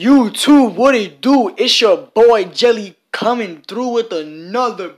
YouTube, what it do? It's your boy Jelly coming through with another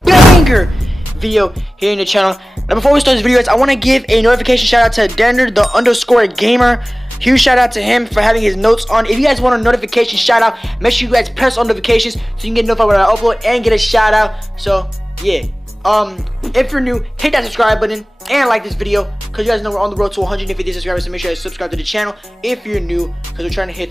banger video here in the channel. Now before we start this video, guys, I want to give a notification shout out to Dender the underscore gamer. Huge shout out to him for having his notes on. If you guys want a notification shout out, make sure you guys press on notifications so you can get notified when I upload and get a shout out. So yeah, um, if you're new, hit that subscribe button and like this video because you guys know we're on the road to 150 subscribers. So make sure you subscribe to the channel if you're new because we're trying to hit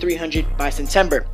300 by September.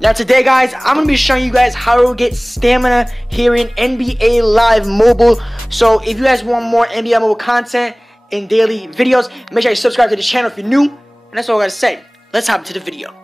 Now today, guys, I'm gonna be showing you guys how to get stamina here in NBA Live Mobile. So if you guys want more NBA Mobile content and daily videos, make sure you subscribe to the channel if you're new. And that's all I gotta say. Let's hop into the video.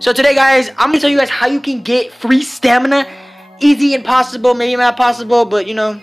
So today, guys, I'm gonna tell you guys how you can get free stamina. Easy and possible, maybe not possible, but you know,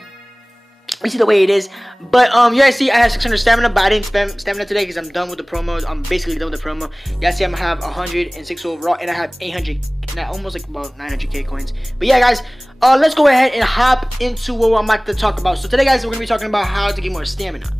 you see the way it is. But um, guys see I have 600 stamina, but I didn't spend stamina today because I'm done with the promos. I'm basically done with the promo. Guys see I'm gonna have 106 overall, and I have 800, not almost like about 900k coins. But yeah, guys, uh, let's go ahead and hop into what I'm about to talk about. So today, guys, we're gonna be talking about how to get more stamina.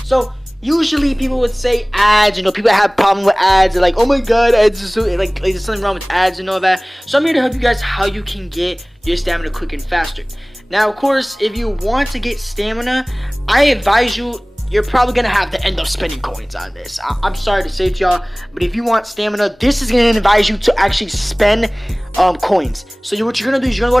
So usually people would say ads, you know, people have problem with ads, they're like, oh my god, ads is so, like, like there's something wrong with ads and all that. So I'm here to help you guys how you can get your stamina quick and faster. Now, of course, if you want to get stamina, I advise you you're probably gonna have to end up spending coins on this. I- am sorry to say to y'all, but if you want stamina, this is gonna advise you to actually spend um, coins. So you, what you're gonna do is you're gonna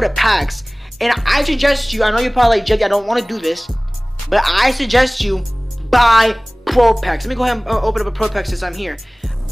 go to packs, and I suggest you. I know you're probably like, Jake, I don't want to do this, but I suggest you buy pro packs. Let me go ahead and uh, open up a pro pack since I'm here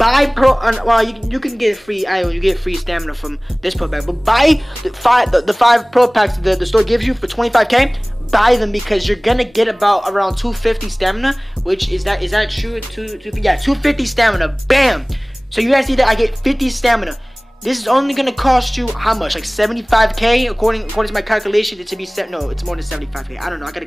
buy pro uh, well you, you can get free I you get free stamina from this pro pack but buy the five the, the five pro packs the, the store gives you for 25k buy them because you're gonna get about around 250 stamina which is that is that true? Two, two yeah 250 stamina bam! So you guys see that I get 50 stamina. This is only gonna cost you how much? Like 75k according according to my calculation it should be set no it's more than 75k I don't know I gotta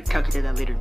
calculate that later.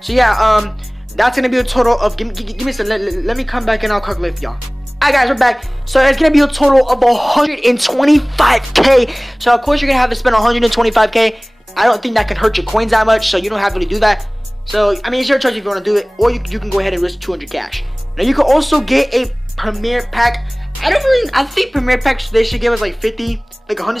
So yeah um that's gonna be a total of give me give, give me some let, let, me come back and I'll calculate y'all. Alright guys, we're back. So it's gonna be a total of 125k. So of course you're gonna have to spend 125k. I don't think that can hurt your coins that much, so you don't have to do that. So I mean it's your choice if you want to do it, or you, you can go ahead and risk 200 cash. Now you can also get a premier pack. I don't really I think premier packs they should give us like 50, like 100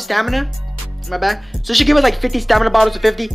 stamina. My bad. So they should give us like 50 stamina bottles to 50.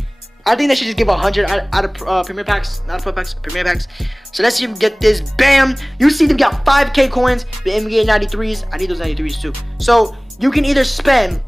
I think they should just give 100 out, out of uh, premier packs, not pro packs, premier packs. So let's see if we get this. Bam! You see them got 5k coins, the NBA 93s. I need those 93s too. So you can either spend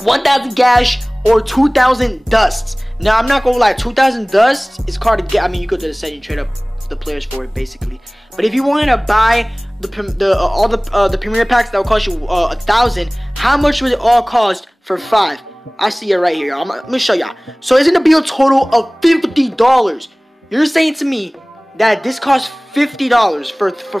1,000 cash or 2,000 dusts. Now I'm not gonna lie, 2,000 dusts is hard to get. I mean, you go to the set and trade up the players for it basically. But if you wanted to buy the the uh, all the uh, the premier packs that will cost you uh, a thousand, how much would it all cost for five? I see it right here. I'm, I'm gonna show y'all. So it's gonna be a total of $50. You're saying to me that this costs $50 for, for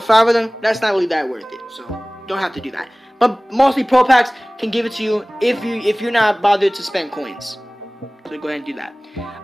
five of them? That's not really that worth it. So don't have to do that. But mostly pro packs can give it to you if you if you're not bothered to spend coins. So go ahead and do that.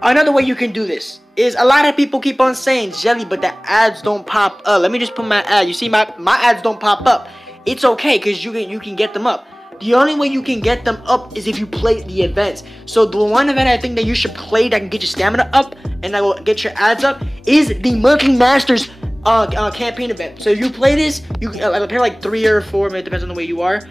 Another way you can do this is a lot of people keep on saying jelly, but the ads don't pop up. Let me just put my ad. You see my my ads don't pop up. It's okay because you can you can get them up. The only way you can get them up is if you play the events. So the one event I think that you should play that can get your stamina up and that will get your ads up is the Monthly Masters uh, uh, campaign event. So if you play this, you can uh, play like three or four, it depends on the way you are.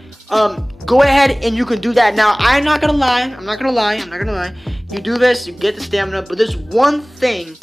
Um, go ahead and you can do that. Now, I'm not gonna lie. I'm not gonna lie. I'm not gonna lie. You do this, you get the stamina, but there's one thing.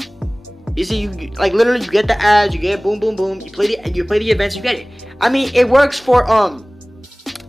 You see, you like literally, you get the ads, you get boom, boom, boom. You play the, and you play the events, you get it. I mean, it works for um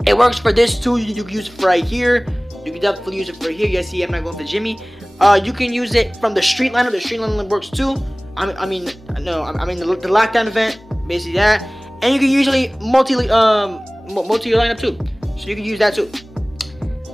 it works for this too. You, you can use it for right here. You can definitely use it for here. Guys see I'm not going for Jimmy. Uh, you can use it from the street lineup. The street lineup works too. I mean, I mean, no, I mean the, the lockdown event, basically that. And you can usually multi um multi lineup too. So you can use that too.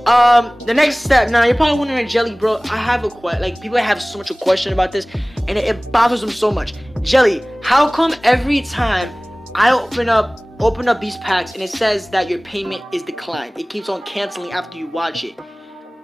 Um, the next step. Now you're probably wondering, Jelly, bro. I have a question. Like people have so much a question about this, and it, it bothers them so much. Jelly, how come every time I open up open up these packs and it says that your payment is declined. It keeps on canceling after you watch it.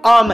Um,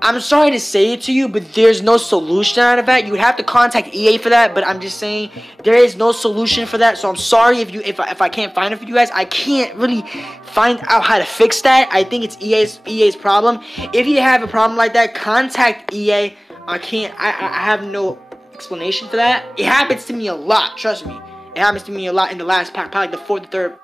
I'm sorry to say it to you, but there's no solution out of that. You would have to contact EA for that, but I'm just saying there is no solution for that. So I'm sorry if you if I, if I can't find it for you guys. I can't really find out how to fix that. I think it's EA's EA's problem. If you have a problem like that, contact EA. I can't. I I have no explanation for that. It happens to me a lot. Trust me. It happens to me a lot in the last pack, probably the fourth, third,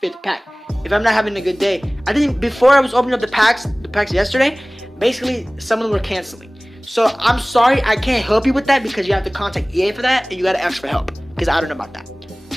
fifth pack. If I'm not having a good day, I think before I was opening up the packs, the packs yesterday, basically some of them were canceling. So I'm sorry, I can't help you with that because you have to contact EA for that, and you gotta ask for help because I don't know about that.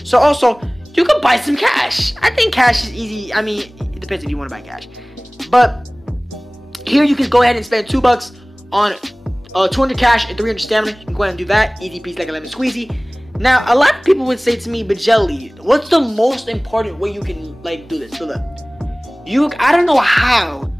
So also, you can buy some cash. I think cash is easy. I mean, it depends if you want to buy cash, but here you can go ahead and spend two bucks on uh, 200 cash and 300 stamina. You can go ahead and do that. Easy peasy like a lemon squeezy. Now, a lot of people would say to me, but Jelly, what's the most important way you can like do this? So look, you, I don't know how.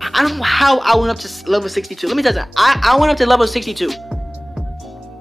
I don't know how I went up to level 62. Let me tell you, I, I went up to level 62.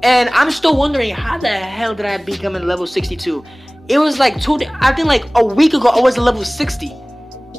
And I'm still wondering how the hell did I become in level 62? It was like two, I think like a week ago I was at level 60.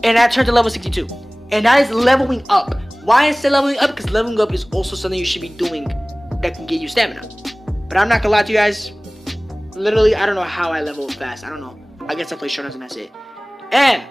And I turned to level 62. And that is leveling up. Why is it leveling up? Because leveling up is also something you should be doing that can get you stamina. But I'm not gonna lie to you guys. Literally, I don't know how I level fast. I don't know. I guess I play showdowns and that's it. And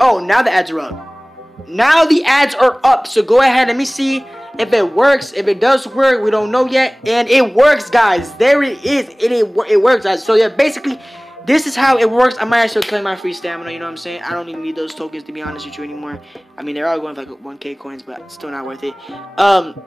oh, now the ads are up. Now the ads are up. So go ahead. Let me see if it works. If it does work, we don't know yet. And it works, guys. There it is. It it, it works, guys. So yeah, basically this is how it works. I might actually claim my free stamina, you know what I'm saying? I don't even need those tokens to be honest with you anymore. I mean, they're all going for like 1k coins, but still not worth it. Um,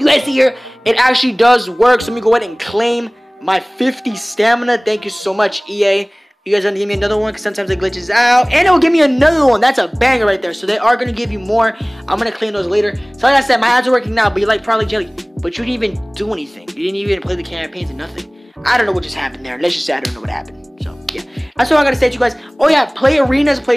you guys see here, it actually does work. So let me go ahead and claim my 50 stamina. Thank you so much, EA. You guys gonna give me another one because sometimes it glitches out. And it will give me another one. That's a banger right there. So they are gonna give you more. I'm gonna claim those later. So like I said, my ads are working now, but you're like probably jelly. But you didn't even do anything. You didn't even play the campaigns and nothing. I don't know what just happened there. Let's just say I don't know what happened. So yeah, that's all I gotta say to you guys. Oh yeah, play arenas, play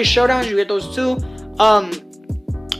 showdowns. You get those too. Um,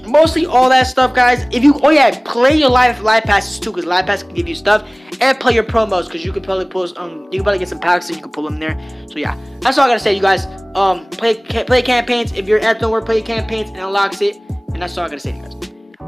mostly all that stuff, guys. If you, oh yeah, play your live live passes too, because live pass can give you stuff, and play your promos, because you can probably pull um, you can probably get some packs and you can pull them there. So yeah, that's all I gotta say, you guys. Um, play play campaigns. If you're at nowhere, play campaigns and unlocks it, and that's all I gotta say, you guys.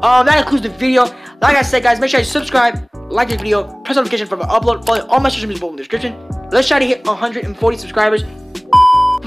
Um, that includes the video. Like I said, guys, make sure you subscribe, like this video, press notification for my upload, follow all my social media in the description. Let's try to hit 140 subscribers.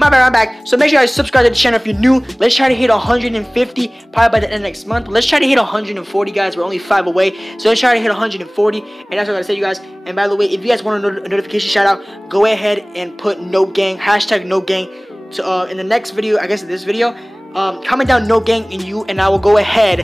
My bad, I'm back. So make sure you guys subscribe to the channel if you're new. Let's try to hit 150 probably by the end of next month. Let's try to hit 140, guys. We're only five away. So let's try to hit 140. And that's what I gotta say, you guys. And by the way, if you guys want a, not a notification shout out, go ahead and put no gang, hashtag no gang. So uh, in the next video, I guess in this video, um, comment down no gang and you, and I will go ahead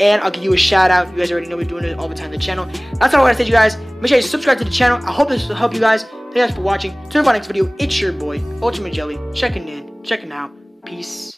and I'll give you a shout out. You guys already know we're doing it all the time on the channel. That's all I want to say to you guys. Make sure you subscribe to the channel. I hope this will help you guys. Thank you guys for watching. Till our next video, it's your boy, Ultimate Jelly, checking in, checking out. Peace